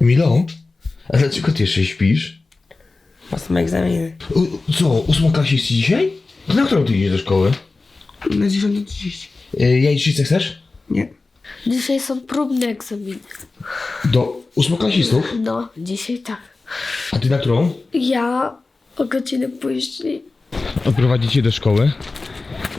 Milo? A dlaczego ty jeszcze śpisz? Mam egzaminy. U, co, ósmoklasisty dzisiaj? Na którą ty idziesz do szkoły? Na 10.30. Yy, jajecznicę chcesz? Nie. Dzisiaj są próbne egzaminy. Do ósmoklasistów? No, dzisiaj tak. A ty na którą? Ja o godzinę później. Odprowadzicie do szkoły?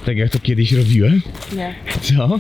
Tak jak to kiedyś robiłem? Nie. Co?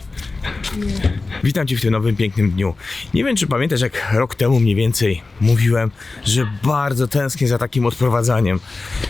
Witam Cię w tym nowym pięknym dniu. Nie wiem, czy pamiętasz, jak rok temu mniej więcej mówiłem, że bardzo tęsknię za takim odprowadzaniem.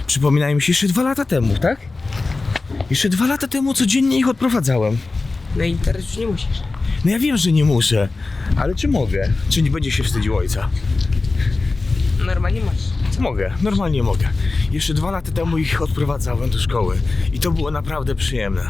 Przypominają mi się jeszcze dwa lata temu, tak? Jeszcze dwa lata temu codziennie ich odprowadzałem. Na internet już nie musisz. No ja wiem, że nie muszę, ale czy mogę? Czy nie będzie się wstydził ojca? Normalnie masz. Mogę, normalnie mogę. Jeszcze dwa lata temu ich odprowadzałem do szkoły i to było naprawdę przyjemne.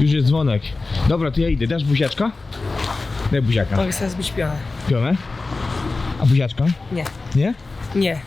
Już jest dzwonek. Dobra, to ja idę. Dasz buziaczka? Daj buziaka. Mogę sobie zbić pionę. Pionę? A buziaczka? Nie. Nie? Nie.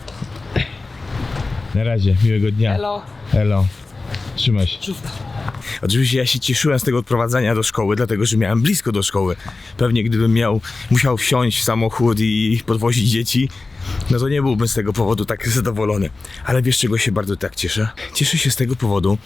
Na razie, miłego dnia. Elo. Hello. Trzymaj się. Żółta. Oczywiście ja się cieszyłem z tego odprowadzania do szkoły, dlatego że miałem blisko do szkoły. Pewnie gdybym miał, musiał wsiąść w samochód i podwozić dzieci, no to nie byłbym z tego powodu tak zadowolony. Ale wiesz czego się bardzo tak cieszę? Cieszę się z tego powodu,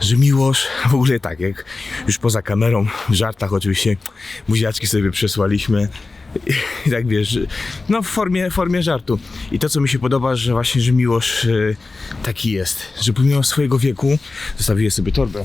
że Miłosz, w ogóle tak jak już poza kamerą, w żartach oczywiście, buziaczki sobie przesłaliśmy. I tak wiesz, no w formie, formie żartu. I to co mi się podoba, że właśnie, że Miłosz y, taki jest, że pomimo swojego wieku, zostawiłem sobie torbę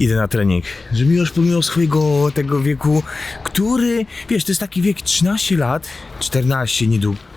idę na trening. Że Miłosz pomimo swojego tego wieku, który, wiesz, to jest taki wiek 13 lat, 14 niedługo.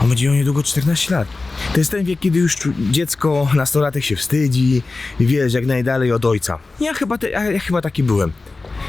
On będzie miał niedługo 14 lat. To jest ten wiek, kiedy już dziecko, nastolatek się wstydzi i wiesz, jak najdalej od ojca. Ja chyba, te, ja, ja chyba taki byłem.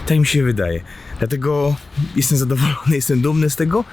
Tak mi się wydaje. Dlatego jestem zadowolony, jestem dumny z tego,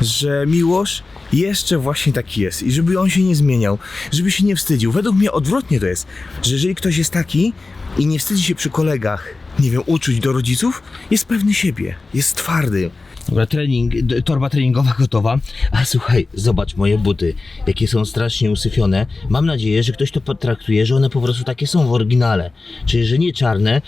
że Miłosz jeszcze właśnie taki jest i żeby on się nie zmieniał, żeby się nie wstydził. Według mnie odwrotnie to jest, że jeżeli ktoś jest taki i nie wstydzi się przy kolegach, nie wiem, uczuć do rodziców, jest pewny siebie, jest twardy. Dobra, trening, torba treningowa gotowa. A słuchaj, zobacz moje buty, jakie są strasznie usyfione. Mam nadzieję, że ktoś to potraktuje, że one po prostu takie są w oryginale. Czyli, że nie czarne,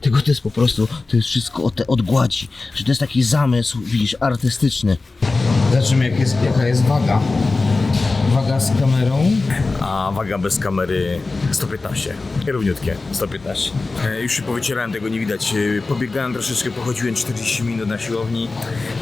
tylko to jest po prostu, to jest wszystko od, od gładzi. Że to jest taki zamysł, widzisz, artystyczny. Zobaczymy jak jest, jaka jest waga. Waga z kamerą. A waga bez kamery 115. Równiutkie, 115. E, już się powycierałem, tego nie widać. E, pobiegałem troszeczkę, pochodziłem 40 minut na siłowni.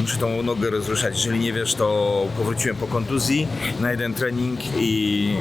Muszę tą nogę rozruszać. Jeżeli nie wiesz, to powróciłem po kontuzji na jeden trening i,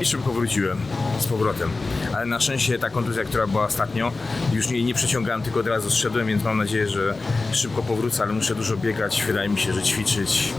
i szybko wróciłem z powrotem. Ale na szczęście ta kontuzja, która była ostatnio, już jej nie przeciągałem, tylko od razu zszedłem, więc mam nadzieję, że szybko powrócę, ale muszę dużo biegać. Wydaje mi się, że ćwiczyć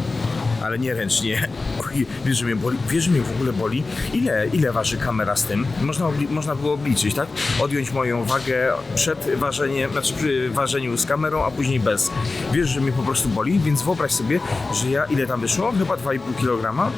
ale nie ręcznie. Oj, że mnie boli? Wiesz, że w ogóle boli? Ile, ile waży kamera z tym? Można, można było obliczyć, tak? Odjąć moją wagę przed ważeniem, znaczy przy ważeniu z kamerą, a później bez. Wiesz, że mnie po prostu boli, więc wyobraź sobie, że ja, ile tam wyszło? Chyba 2,5 kg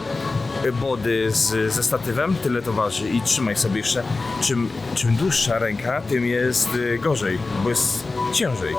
body z, ze statywem, tyle to waży i trzymaj sobie jeszcze, czym, czym dłuższa ręka, tym jest y, gorzej, bo jest ciężej.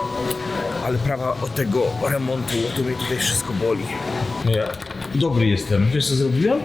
Ale prawa od tego remontu, to mnie tutaj wszystko boli. Ja dobry jestem. Wiesz co zrobiłem?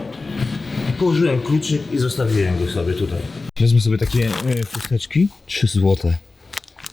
Położyłem kluczyk i zostawiłem go sobie tutaj. Wezmę sobie takie e, chusteczki, 3 złote.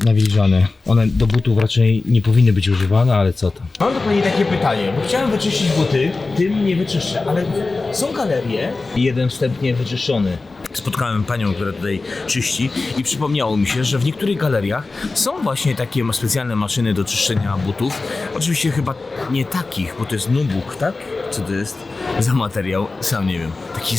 Nawilżane. One do butów raczej nie powinny być używane, ale co tam. Mam do Pani takie pytanie, bo chciałem wyczyścić buty, tym nie wyczyszczę, ale są galerie jeden wstępnie wyczyszczony. Spotkałem panią, która tutaj czyści i przypomniało mi się, że w niektórych galeriach są właśnie takie specjalne maszyny do czyszczenia butów. Oczywiście chyba nie takich, bo to jest nubuk, tak? Co to jest za materiał? Sam nie wiem. Taki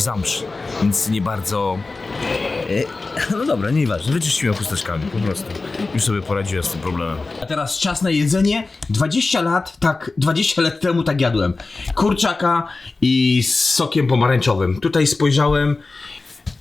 zamsz, więc nie bardzo no dobra, nieważne. Wyczyściłem chusteczkami, po prostu. Już sobie poradziłem z tym problemem. A teraz czas na jedzenie. 20 lat, tak, 20 lat temu tak jadłem. Kurczaka I z sokiem pomarańczowym. Tutaj spojrzałem.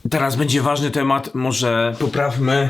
Teraz będzie ważny temat. Może poprawmy.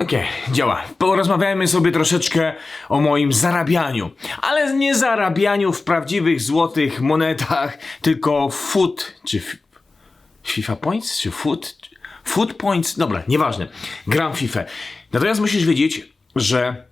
Okej, działa. Porozmawiajmy sobie troszeczkę o moim zarabianiu. Ale nie zarabianiu w prawdziwych złotych monetach, tylko food, czy FIFA Points, czy food, food Points, dobra, nieważne. Gram FIFA. Natomiast musisz wiedzieć, że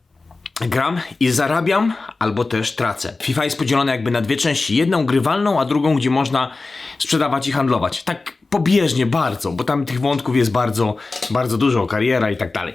gram i zarabiam, albo też tracę. FIFA jest podzielona jakby na dwie części. Jedną grywalną, a drugą, gdzie można sprzedawać i handlować. Tak pobieżnie bardzo, bo tam tych wątków jest bardzo, bardzo dużo, kariera i tak dalej.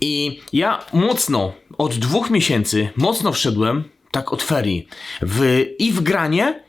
I ja mocno, od dwóch miesięcy, mocno wszedłem tak od ferii, w, i w granie,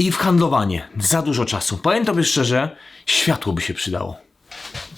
i w handlowanie. Za dużo czasu. Powiem tobie szczerze, światło by się przydało.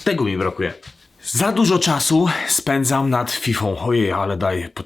Tego mi brakuje. Za dużo czasu spędzam nad Fifą. Ojej, ale daje po,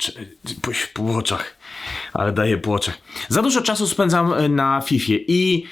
po, po oczach. Ale daje po oczach. Za dużo czasu spędzam e, na Fifie i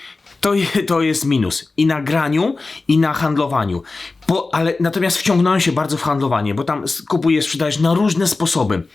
to, to jest minus. I na graniu, i na handlowaniu. Po, ale natomiast wciągnąłem się bardzo w handlowanie, bo tam kupujesz, sprzedajesz na różne sposoby.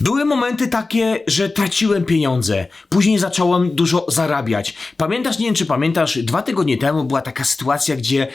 Były momenty takie, że traciłem pieniądze. Później zacząłem dużo zarabiać. Pamiętasz, nie wiem czy pamiętasz, dwa tygodnie temu była taka sytuacja, gdzie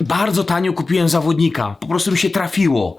bardzo tanio kupiłem zawodnika. Po prostu mi się trafiło.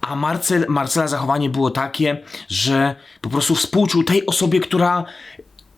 A Marcel, Marcela zachowanie było takie, że po prostu współczuł tej osobie, która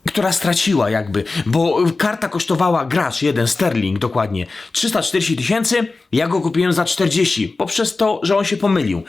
która straciła jakby, bo karta kosztowała gracz jeden, Sterling dokładnie, 340 tysięcy, ja go kupiłem za 40, poprzez to, że on się pomylił.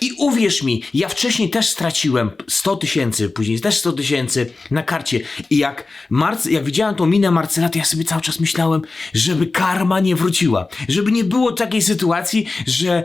I uwierz mi, ja wcześniej też straciłem 100 tysięcy, później też 100 tysięcy na karcie i jak, Marce, jak widziałem tą minę Marcela, to ja sobie cały czas myślałem, żeby karma nie wróciła, żeby nie było takiej sytuacji, że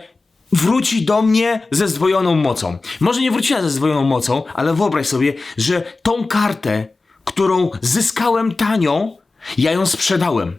wróci do mnie ze zdwojoną mocą. Może nie wróciła ze zdwojoną mocą, ale wyobraź sobie, że tą kartę, którą zyskałem tanio, ja ją sprzedałem.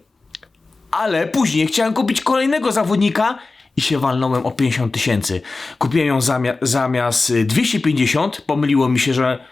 Ale później chciałem kupić kolejnego zawodnika i się walnąłem o 50 tysięcy. Kupiłem ją zamia- zamiast y, 250, pomyliło mi się, że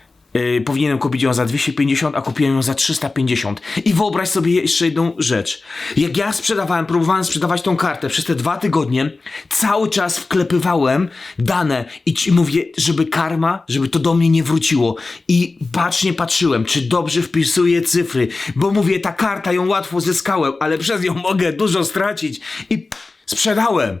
y, powinienem kupić ją za 250, a kupiłem ją za 350. I wyobraź sobie jeszcze jedną rzecz. Jak ja sprzedawałem, próbowałem sprzedawać tą kartę przez te dwa tygodnie, cały czas wklepywałem dane i ci mówię, żeby karma, żeby to do mnie nie wróciło. I bacznie patrzyłem, czy dobrze wpisuję cyfry, bo mówię, ta karta ją łatwo zyskałem, ale przez nią mogę dużo stracić. I sprzedałem.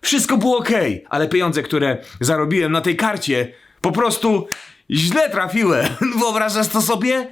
Wszystko było ok, ale pieniądze, które zarobiłem na tej karcie, po prostu źle trafiłem. Wyobrażasz to sobie?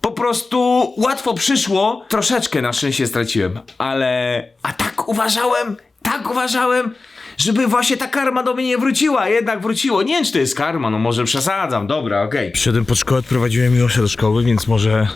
Po prostu łatwo przyszło, troszeczkę na szczęście straciłem, ale. A tak uważałem, tak uważałem, żeby właśnie ta karma do mnie nie wróciła, jednak wróciło. Nie wiem, czy to jest karma, no może przesadzam, dobra, okej. Przyszedłem pod szkołę, odprowadziłem Miłosza do szkoły, więc może...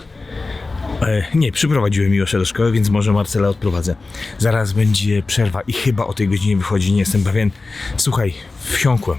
E, nie, przyprowadziłem Miłosza do szkoły, więc może Marcela odprowadzę. Zaraz będzie przerwa i chyba o tej godzinie wychodzi, nie jestem pewien. Słuchaj, wsiąkłem.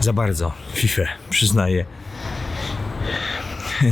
Za bardzo. FIFA, przyznaję.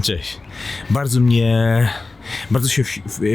Cześć. Bardzo mnie... Bardzo się,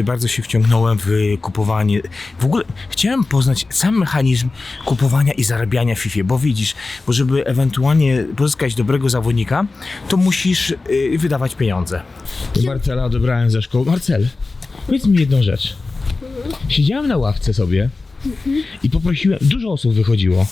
bardzo się wciągnąłem w kupowanie. W ogóle chciałem poznać sam mechanizm kupowania i zarabiania w FIFA, bo widzisz, bo żeby ewentualnie pozyskać dobrego zawodnika, to musisz y, wydawać pieniądze. Marcela odebrałem ze szkoły. Marcel, powiedz mi jedną rzecz. Siedziałem na ławce sobie i poprosiłem, dużo osób wychodziło.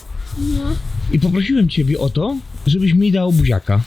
I poprosiłem ciebie o to, żebyś mi dał buziaka.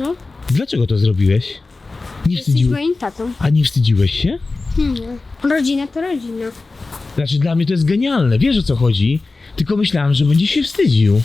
No, Dlaczego to zrobiłeś? Nie jesteś wstydził... moim tatą. A nie wstydziłeś się? Nie. Rodzina to rodzina. Znaczy dla mnie to jest genialne, wiesz o co chodzi? Tylko myślałem, że będzie się wstydził.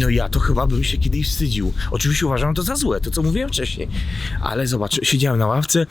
No ja to chyba bym się kiedyś wstydził. Oczywiście uważam to za złe, to co mówiłem wcześniej. Ale zobacz, siedziałem na ławce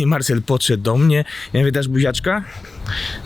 i Marcel podszedł do mnie. Ja mówię, dasz buziaczka?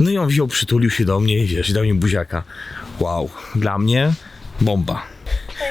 No i on wziął, przytulił się do mnie i wiesz, dał mi buziaka. Wow, dla mnie bomba.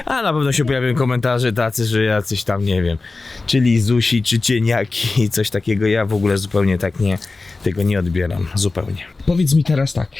A na pewno się pojawią komentarze tacy, że jacyś tam, nie wiem, czyli Zusi, czy cieniaki, coś takiego. Ja w ogóle zupełnie tak nie, tego nie odbieram, zupełnie. Powiedz mi teraz tak,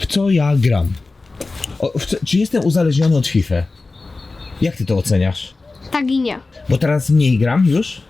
w co ja gram? O, w czy jestem uzależniony od FIFA? Jak ty to oceniasz? Tak i nie. Bo teraz mniej gram już?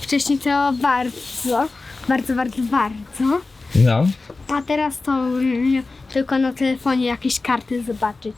Wcześniej to bardzo, bardzo, bardzo, bardzo. No. A teraz to mm, tylko na telefonie jakieś karty zobaczyć.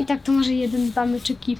I tak to może jeden, dwa meczyki.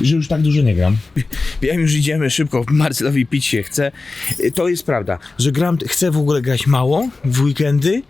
Że już tak dużo nie gram. Wiem, już idziemy szybko, Marcelowi pić się chce. To jest prawda, że gram, chcę w ogóle grać mało w weekendy,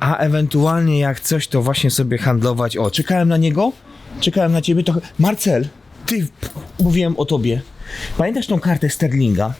a ewentualnie jak coś, to właśnie sobie handlować. O, czekałem na niego, czekałem na ciebie, to... Marcel, ty, mówiłem o tobie. Pamiętasz tą kartę Sterlinga,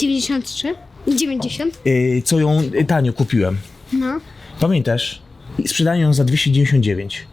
93? 90? y, co ją y, tanio kupiłem? No. Pamiętasz? Sprzedałem ją za 299.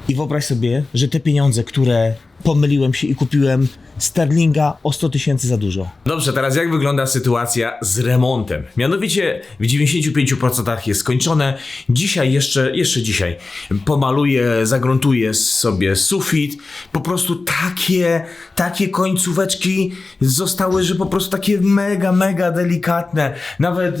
I wyobraź sobie, że te pieniądze, które pomyliłem się i kupiłem Sterlinga o 100 tysięcy za dużo. Dobrze, teraz jak wygląda sytuacja z remontem? Mianowicie w 95% jest skończone. Dzisiaj jeszcze, jeszcze dzisiaj pomaluję, zagruntuję sobie sufit. Po prostu takie, takie końcóweczki zostały, że po prostu takie mega, mega delikatne. Nawet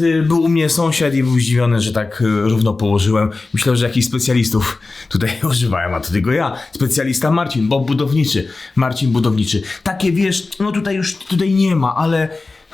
y, był u mnie sąsiad i był zdziwiony, że tak y, równo położyłem. Myślał, że jakichś specjalistów tutaj używałem, a to tylko ja. Specjalista Marcin, budowniczy. budowniczy. Marcin Budowniczy. Takie wiesz, no tutaj już tutaj nie ma, ale.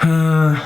E,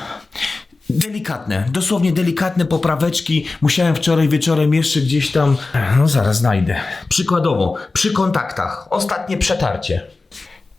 delikatne, dosłownie delikatne popraweczki. Musiałem wczoraj wieczorem jeszcze gdzieś tam. No zaraz znajdę. Przykładowo, przy kontaktach. Ostatnie przetarcie.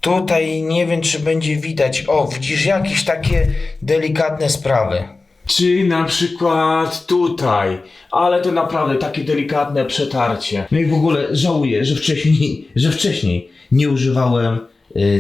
Tutaj nie wiem, czy będzie widać. O, widzisz jakieś takie delikatne sprawy. Czy na przykład tutaj, ale to naprawdę takie delikatne przetarcie. No i w ogóle żałuję, że wcześniej, że wcześniej nie używałem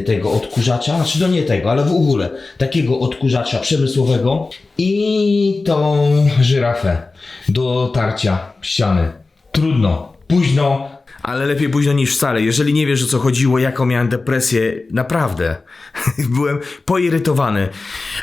tego odkurzacza, znaczy no nie tego, ale w ogóle takiego odkurzacza przemysłowego i tą żyrafę do tarcia ściany. Trudno, późno, ale lepiej późno niż wcale. Jeżeli nie wiesz o co chodziło, jaką miałem depresję, naprawdę. Byłem poirytowany.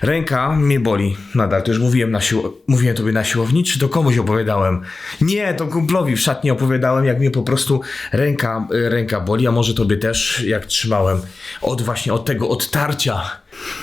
Ręka mnie boli. Nadal, to już mówiłem, na sił... mówiłem tobie na siłowni, czy to komuś opowiadałem? Nie, to kumplowi w szatni opowiadałem, jak mnie po prostu ręka, ręka boli, a może tobie też, jak trzymałem. Od właśnie, od tego odtarcia.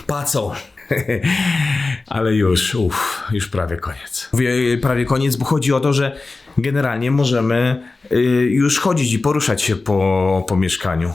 Pacą. Ale już, uff, już prawie koniec. Mówię y, prawie koniec, bo chodzi o to, że generalnie możemy y, już chodzić i poruszać się po, po mieszkaniu.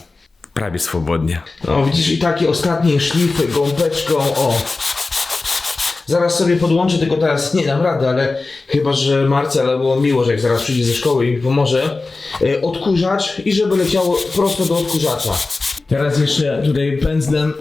Prawie swobodnie. No widzisz i takie ostatnie szlify gąbeczką, o. Zaraz sobie podłączę, tylko teraz nie dam rady, ale chyba, że Marcel albo Miłosz, jak zaraz przyjdzie ze szkoły i mi pomoże, y, odkurzacz i żeby leciało prosto do odkurzacza. Teraz jeszcze tutaj pędzlem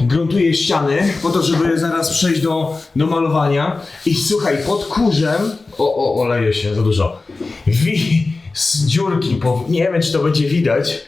gruntuję ściany po to, żeby zaraz przejść do, do malowania. I słuchaj, pod kurzem, o, o, oleje się za dużo, wi z dziurki, nie wiem czy to będzie widać,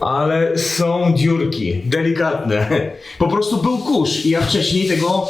ale są dziurki, delikatne. Po prostu był kurz i ja wcześniej tego,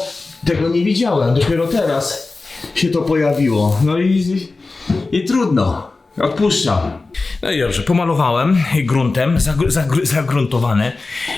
tego nie widziałem. Dopiero teraz się to pojawiło. No i, i trudno. Odpuszczam. No i dobrze, pomalowałem gruntem, zagr- zagr- zagruntowane.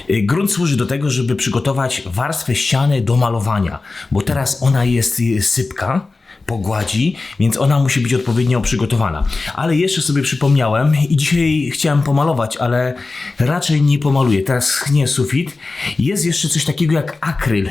Grunt służy do tego, żeby przygotować warstwę ściany do malowania, bo teraz ona jest sypka, pogładzi, więc ona musi być odpowiednio przygotowana. Ale jeszcze sobie przypomniałem i dzisiaj chciałem pomalować, ale raczej nie pomaluję. Teraz schnie sufit. Jest jeszcze coś takiego jak akryl.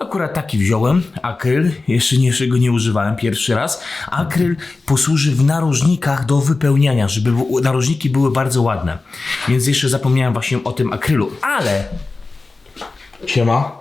Akurat taki wziąłem, akryl. Jeszcze, jeszcze go nie używałem pierwszy raz. Akryl posłuży w narożnikach do wypełniania, żeby narożniki były bardzo ładne. Więc jeszcze zapomniałem właśnie o tym akrylu. Ale... Siema.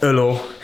Elo. E,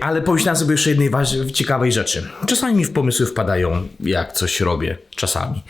Ale pomyślałem sobie jeszcze jednej waż- ciekawej rzeczy. Czasami mi w pomysły wpadają, jak coś robię. Czasami.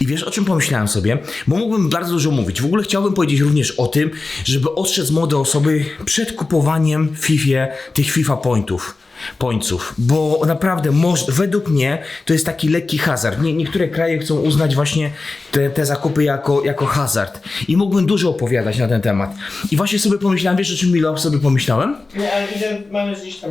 I wiesz, o czym pomyślałem sobie? Bo mógłbym bardzo dużo mówić. W ogóle chciałbym powiedzieć również o tym, żeby ostrzec młode osoby przed kupowaniem FIFA tych FIFA pointów. Pońców, bo naprawdę moż, według mnie to jest taki lekki hazard. Nie, niektóre kraje chcą uznać właśnie te, te zakupy jako, jako hazard. I mógłbym dużo opowiadać na ten temat. I właśnie sobie pomyślałem, wiesz o czym Milo sobie pomyślałem? Nie, ale idę, mamy zjeść tam.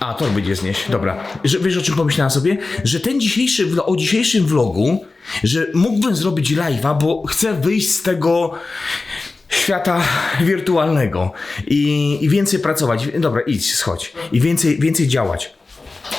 A, to będzie znieść, dobra. Że, wiesz o czym pomyślałem sobie? Że ten dzisiejszy, o dzisiejszym vlogu, że mógłbym zrobić live'a, bo chcę wyjść z tego świata wirtualnego i, i więcej pracować. Dobra, idź, schodź. I więcej, więcej działać.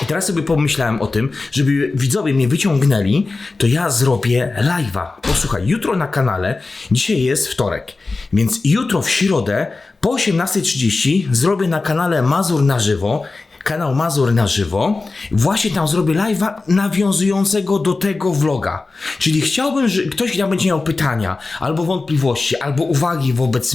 I teraz sobie pomyślałem o tym, żeby widzowie mnie wyciągnęli, to ja zrobię live'a. Posłuchaj, jutro na kanale, dzisiaj jest wtorek, więc jutro w środę po 18.30 zrobię na kanale Mazur na żywo, kanał Mazur na żywo, właśnie tam zrobię live'a nawiązującego do tego vloga. Czyli chciałbym, że ktoś tam będzie miał pytania, albo wątpliwości, albo uwagi wobec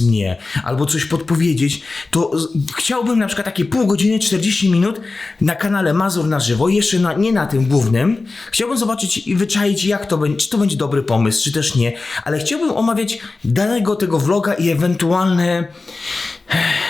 mnie, albo coś podpowiedzieć, to chciałbym na przykład takie pół godziny, 40 minut na kanale Mazur na żywo, jeszcze na, nie na tym głównym. Chciałbym zobaczyć i wyczaić, jak to będzie, czy to będzie dobry pomysł, czy też nie, ale chciałbym omawiać danego tego vloga i ewentualne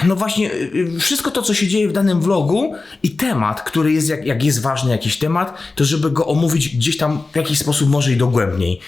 no właśnie, y, y, wszystko to, co się dzieje w danym vlogu i temat, który jest, jak, jak jest ważny jakiś temat, to żeby go omówić gdzieś tam w jakiś sposób może i dogłębniej.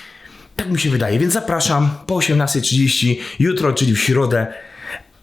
Tak mi się wydaje, więc zapraszam po 18.30, jutro, czyli w środę.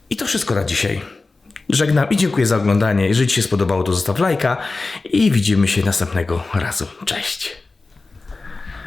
I to wszystko na dzisiaj. Żegnam i dziękuję za oglądanie. Jeżeli Ci się spodobało, to zostaw lajka i widzimy się następnego razu. Cześć.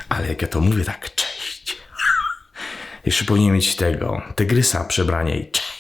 Ale jak ja to mówię, tak, cześć. Jeszcze powinien mieć tego, tygrysa przebranie i cześć.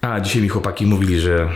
A, dzisiaj mi chłopaki mówili, że,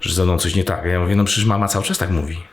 że ze mną coś nie tak. Ja mówię, no przecież mama cały czas tak mówi.